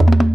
you